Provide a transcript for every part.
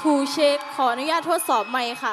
ทูเช็คขออนุญาตทดสอบใหม่ค่ะ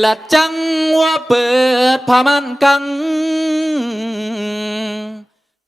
และจังว่าเปิดผ้ามันกัง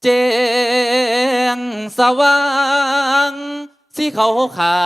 แจ้งสว่างสีเขาขา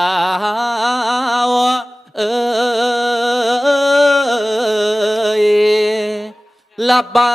วเอยละเบา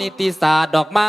นิติศาสตร์ดอกไมา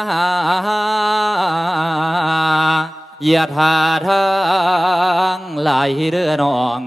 อย่าทาทางไหลเรือน้อง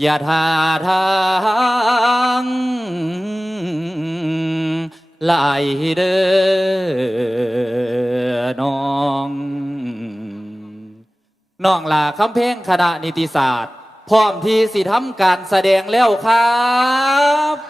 อย่าทาทางไหลเด้อน้องน้องลาคำเพลงคณะนิติศาสตร์ พร้อมที่สิทำการแสดงแล้วครับ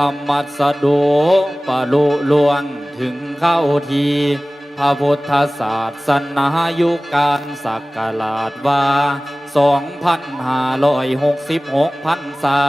พมัสสโดปะลุลวงถึงเข้าทีพระพุทธศาสนายุการสักกาลาดว่าสองพันห้าร้อยหกสิบหกพันษา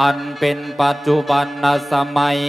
อันเป็นปัจจุบันสมัย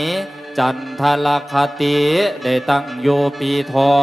จันทรคติได้ตั้งอยู่ปีทอ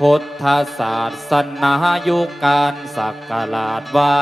พุทธศาสนายุการสักกาลาดว่า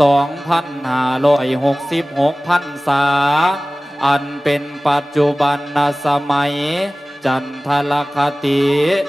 สองพันห้าร้อยหกสิบหกพันษา อันเป็นปัจจุบันนสมัย จันทรคติ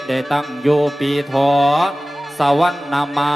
ได้ตั้งอยู่ปีทอสวรรณมา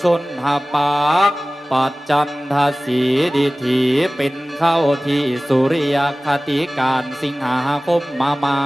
ชนหาปากปัจจันทสีดิถีเป็นเข้าที่สุริยคติการสิงหาคมมามา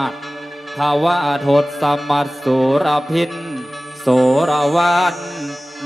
ทวาทศสมัสสุรพินโสรวัน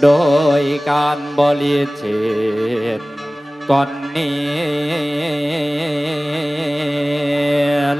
โดยการบริเช ตก่อนนี้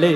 ลื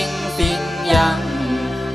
พพมิงสิ่งยัง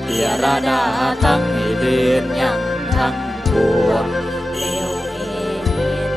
เดียรดาตั้งให้เดินยังทั้งปวงเลี้ยวเอ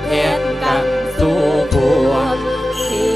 เห็นกันสู่พวงคิ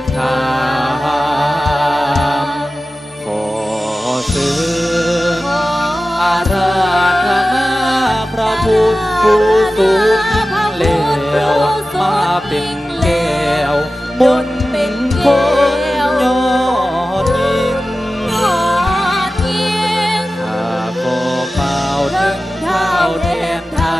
ดทามขอซื้ออาราธนาพระพุทธ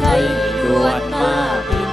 ไทยดวนมาบิน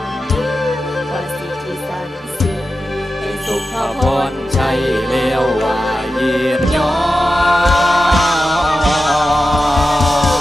ประสิทธิสันสิ่งให้สุขพระพรชัยเลี้ยวว่าเยียนย้อ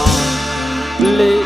นเลี้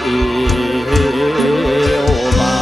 ยวมา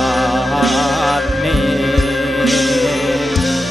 นี้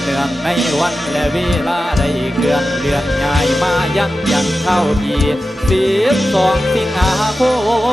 เนื่องในวันและเวลาได้เคลื่อนเลือนง่ายมายังยังเข้าทีเสิบสองสิงหาค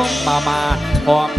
มมามา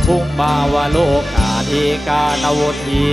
พร้อมพุ่งบาวโลกาธิกานวุธี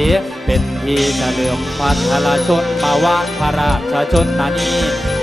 เป็นที่เฉลิมพัทรชนมาวางพระราชชนนานี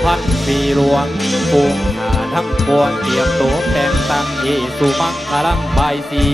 พันปีหลวงปุงหาทั้งปวงเตรียมตัวแต่งตั้งที่สุมังคลังใบสี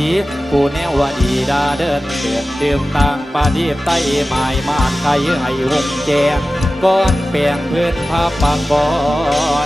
ผู้แนววดีดาเดินเดือดเดิมต่างปาดีบไตหมายมาดไทยให้หงแจงก้อนเปลี่ยงพื้นผ้าปางบอ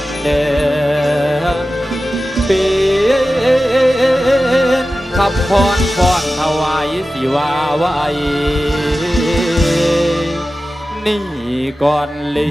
นเดินเป็น ขับพรพรถวายสิวาไว้นี่ก่อนลี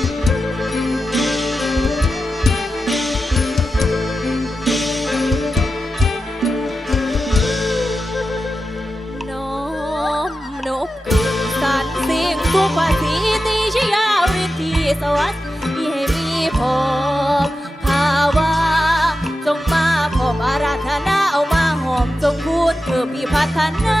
จงพูดเพื่อมีพัฒนา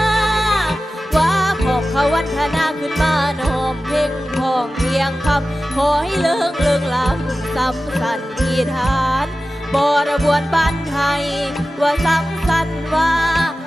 ว่าของเขาวันธนาขึ้นมาโนมเพ่งพองเพียงคำขอให้เลิงเลิงลำซ้ำสันทีฐานบรบวนบ้านไทย ว่าซ้ำสันว่า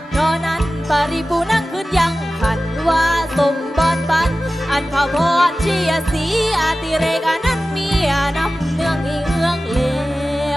เพรานั้นปริปูนั่งขึ้นยังขันว่าสมบอนปัน อันพาพรเชียสีอาติเรกอนั้นมีอนำเนื่องอีเอื้องเล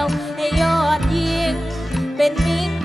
วให้ยอดยิงเป็นมิตร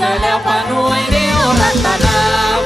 เธอแล้วป่าหน่วยเดียวรัตนา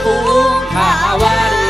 ฟูงข้าวารี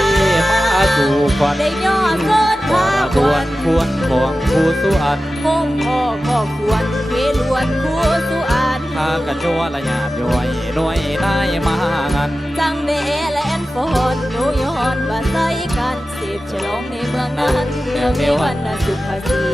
มาสู่ควันได้ยอดเกิดบ่พาระคทววนนควรของผู้สุอันงมพ่อข้อควรเวลวนคู่สุอานพากันยัวละหยาบย่อยหน่วยนายมางัน จังเดและแอนฟอนโยยอนบาใส่กันสืบฉลองในเมืองนั้นเนื่องในวันสุภาษี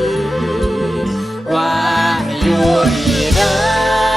ว่าให้อยู่ดีเด้อ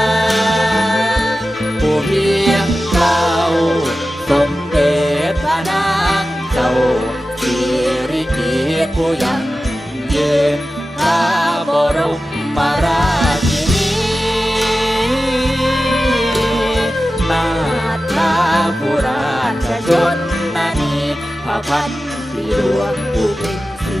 หลวงผู้เป็นสี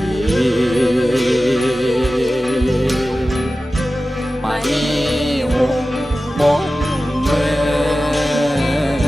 มานีหุงมงเมือง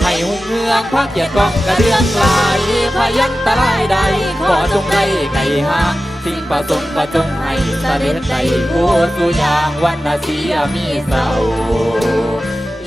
ให้หุงเมืองพระเกียรติกองกระเดืองลายพยันตรายใด ขอจงได้ไก่ห้างสิ่งประสงค์ก็จงให้เสด็จใจผู้สุยางวันนาเสียมีเศร้า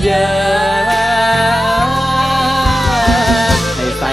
เย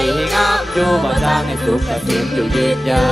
ให้ให้งามอยู่บ่จางให้สุขเกษมอยู่ยืนยา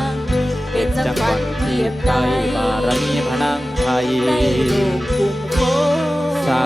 วเป็นจังหวัดเทียบไทยบารมีพนังไทยสา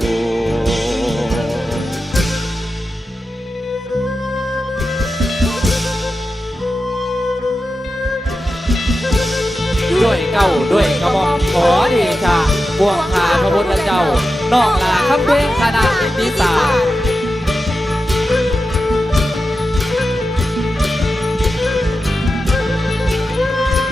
ธุด้วยเก้าด้วยกระหม่อมขอเดชะพวงพาพระพุทธเจ้า นอกลาคำเพลงคณะนิติศาสตร์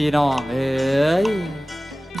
พี่น้องเอ๋ย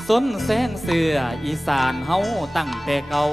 ส้นแสงเสืออีสานเฮาตั้งแต่เก่า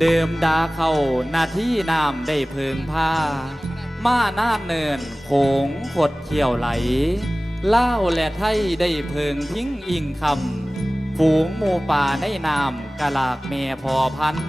เดิมดาเข้าหน้าที่น้ำได้เพิงผ้า มาหน้าเนินโขงขดเขียวไหลเล่าและไทยได้เพิงพิงอิงคำฝูงหมูป่าในน้ำกะลากแม่พอพันธุ์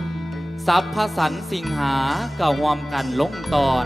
สัพพสันสิงหากะหวมกันลงตอน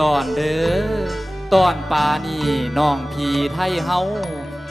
ตอนเด้อ ตอนป่านี่น้องพีไทยเฮา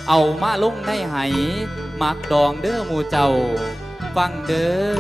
เอามาลงในไหมักดองเด้อหมูเจ้า ฟังเด้อ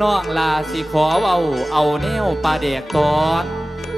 น้องลาสิขอเอาเอาแนวปลาเดกตอน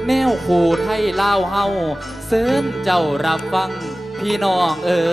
แนวคู่ไทยเล่าเฮาเซินเจ้ารับฟัง พี่น้องเอ๋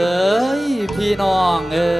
ยพี่น้องเอ๋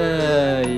ย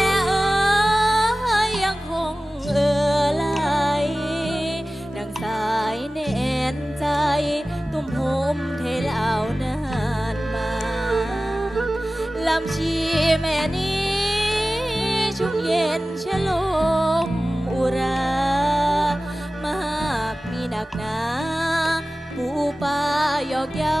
หยอกเย้า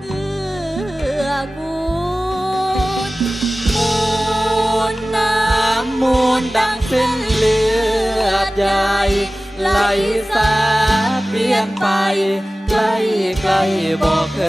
เกื้อกูลมูลน้ำมูลดังเส้นเลือดใหญ่ไหลสาเปลี่ยนไป ใกล้ใกล้บอกเค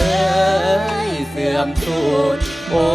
ยเสื่อมสูญโอ้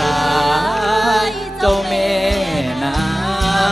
สายเจ้าแม่น้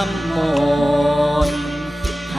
ำมูลท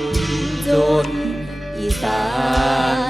ำจุนอีสาสาน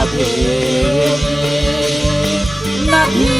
นาทีนาที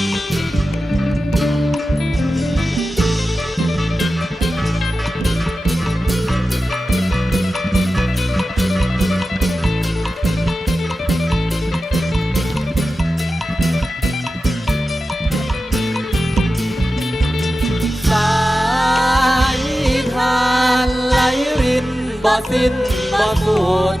สิ้นบ่สูญ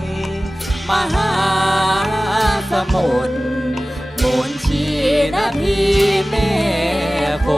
มหาสมุทรมูลชีนาทีแม่โค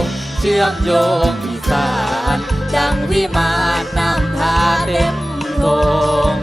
งเชื่อมโยงอีสานดังวิมานนำพาเต็มทง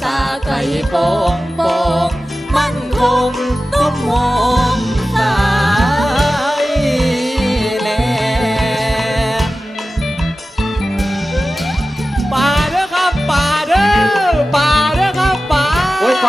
สาไก่โป่งโป่งมั่นคงตุ้มโฮ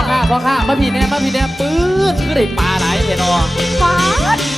ข้าพ่อข้ามาพี่แน่มาพี่แน่ปื๊ดคือได้ปลาไหลเห็นอฟ้า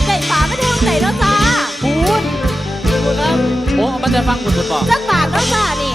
ไก่ฟ้าไม่ทางไหนแล้วจ้าพูดครับโอ้มันจะฟังคุณคุณบอกจักบาทแล้วจ้านี่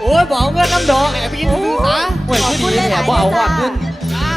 โอ้ยบอกเงินน้ำดอกแอบไปกินซื้อซะโอ้ยคือดีแถบว่าเอาหอดขึ้นจ้า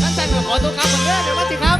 ท่านสั่นก็ขอตัวครับเหมือนเดิมเดี๋ยวมาสิครับ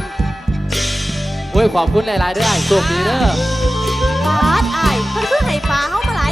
โอ้ยขอบคุณหลายๆเด้อไอ้โชคดีเด้อฟ้า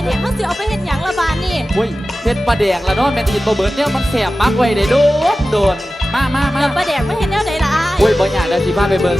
เฮามาหลายแถมเขาสิเอาไปเห็นหยังละบานนี่โอ้ยเพชรปลาแดงละเนาะแมนทีนบ่เบิร์ดเนี่ยมันแสบมักไว้ได้โดนโดนมามามาแล้วประแดกไม่เห็นแนวใดละอ้ายโอ้ยบ่อยากเดี๋ยวสิพาไปเบิ่ง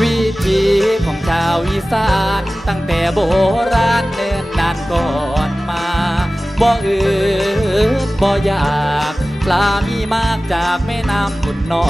วิถีของชาวอีสานตั้งแต่โบราณเนิ่นนานก่อนมาบ่อืดบ่อยากปลามีมากจากแม่น้ำบุญนอ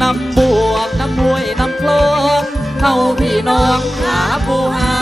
น้ำบวกน้ำห้วยน้ำคลองเฮาพี่น้องหาปูหาปลา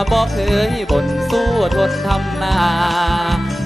ก็บอกเคยบ่นสู้ทนทำนา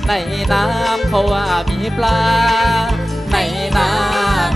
ในน้ำเขาว่ามีปลา ในนา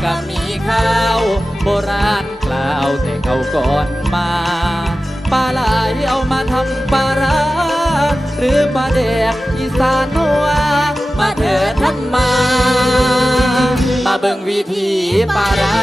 ก็มีข้าว โบราณกล่าวแต่เขาก่อนมาปลาไหลเอามาทำปลาร้าหรือปลาแดกอีสานนัวมาเถิดท่านมา มาเบิ่งวิธีปลาร้า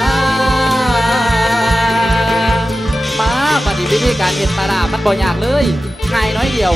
วิธีการเห็ดปลาร้ามันบ่ยากเลยง่ายน้อยเดียว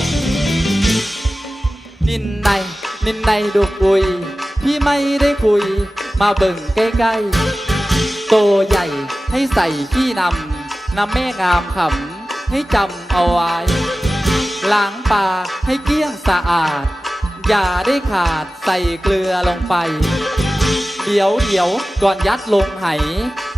นินในนินในดูกุยพี่ไม่ได้คุย มาเบิ่งใกล้ๆโตใหญ่ให้ใส่ขี้นำนำแม่งามขำให้จำเอาไว้ล้างปลาให้เกลี้ยงสะอาด อย่าได้ขาดใส่เกลือลงไป เดี๋ยวเดี๋ยวก่อนยัดลงไห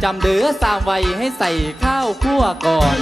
จำเดือสามไว้ให้ใส่ข้าวคั่วก่อน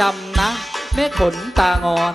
จำนะแม่ขนตางอน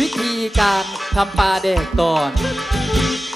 วิธีการทำปลาแดกตอน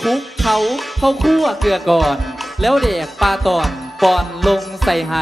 คลุกเขาเข้าคั่วเกลือก่อน แล้วแดกปลาตอนปอนลงใส่ไห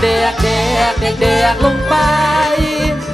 แดกแดกแดกแดกลงไป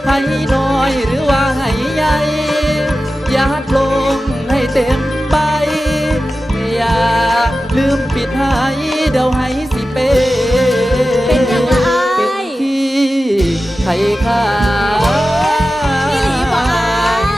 ไหน้อยหรือว่าไหใหญ่ยัดลงให้เต็มใบอย่าลืมปิดไหเดี๋ยวไหสิเปเป็น ไข่ขาพี่หลีบ่อา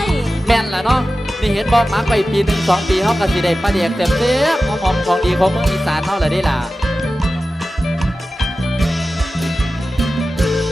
ยแม่นละเนาะนี่เห็นบอกมาไปปีหนึ่งสองปีเขาก็สิได้ปลาเดียกเต็มเต็มหอมๆของดีของเมืองอีสานเท่าไรได้ล่ะ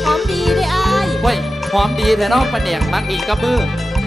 หอมดีเด้อายเว้ยหอมดีแต่เนาะปลาเดียกมักอีกกระบือ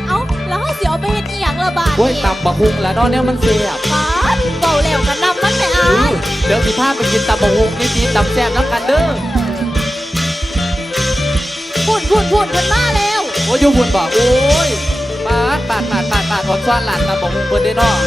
เอ้าแล้วเขาเสียเอาไปเฮ็ดอีหยังละบาดเว้ยนี่ตำบะฮุงแล้วเนาะเนี่ยมันเสียบปาดเบาแล้วกันนำมันแม่อายเดี๋ยวสิพาไปกินตำบะฮุงนี่ดีตำแซ่บน้ำกันเด้อ พุ่นพุ่นพุ่นมาแล้ว โอ้ยอยูบุญบอกโอ้ยปาดปาดปาดปาดปาดถอนซ้อนหลานตำบะฮุงเพิ่นได้นอก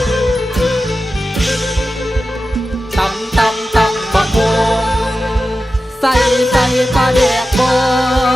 ตำตำตำบักฮงใส่ใส่ปลาแดกบอง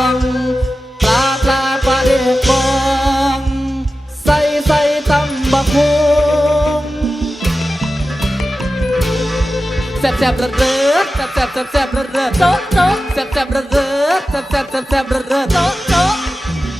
แซ่บแซ่บระเริดแซ่บแซ่บแซ่บแซ่บระเริดโจ๊ะโจ๊ะแซ่บแซ่บระเริดแซ่บแซ่บแซ่บแซ่บระเริดโจ๊ะโจ๊ะ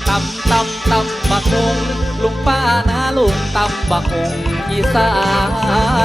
ตำตำตำบักฮงลุงป้านะลุงตำบักฮงอีสา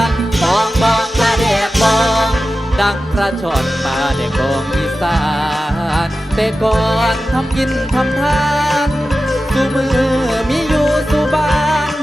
นบองบองปลาแดกบองดังพระชอนปลาแดกบองอีสานแต่ก่อนทำกินทำทานสู่มือมีอยู่สู่บ้าน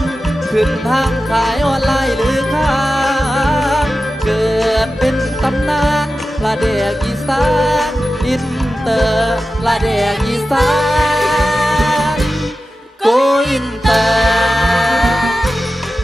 ขึ้นทางขายออนไลน์หรือค้า ดเป็นตำนานลาแดกอีสานอินเตอร์ลาแดกอีสานโกอินเตอร์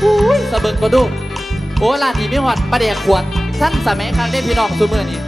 อุ้ยสะเบิงก็ดูโอ้ร้านนี้ไม่หอดปลาแดกขวดท่านสมัยครั้งได้พี่น้องซูเมอร์นี่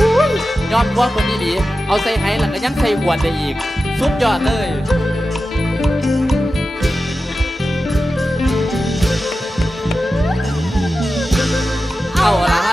อุ้ยอดพวกคนนี้ดี เอาใส่ไหหลังก็ยังใส่ขวดได้อีก สุดยอดเลยเอาละ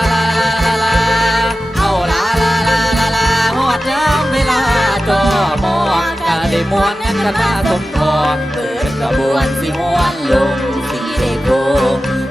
ได้มวนกันกระทาสมพอเปิดกระบวนสิมวนลุงสีไดโก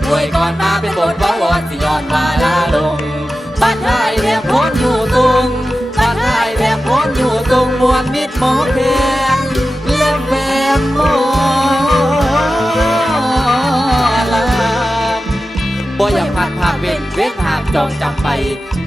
มวยก่อนมาเป็นบทว่าวอนสิย้อนมาลาลงบ้านไทยแทบพ้นอยู่ตุงบ้านไทยแทบพ้นอยู่ตุงมวนมิดหมอแคนเล่นแฟนโม เว้นเว้นหากจองจำไป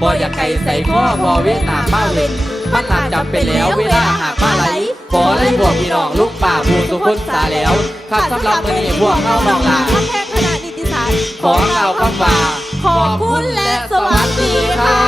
บ่อยากไก่ใส่ข้อพอเว้นหากมาเว้นมันหลักจำเป็นแล้วเวลาหากมาไหลขอไล่บวกพี่น้องลูกป่าผู้สุคนสาแล้วครับสำหรับมือนี้พวกเขาน้องลาท่านแพงขนาดนิติศาสตร์ขอเอาคำว่าขอบคุณและสวัสดีค่ะ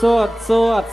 สวดสวด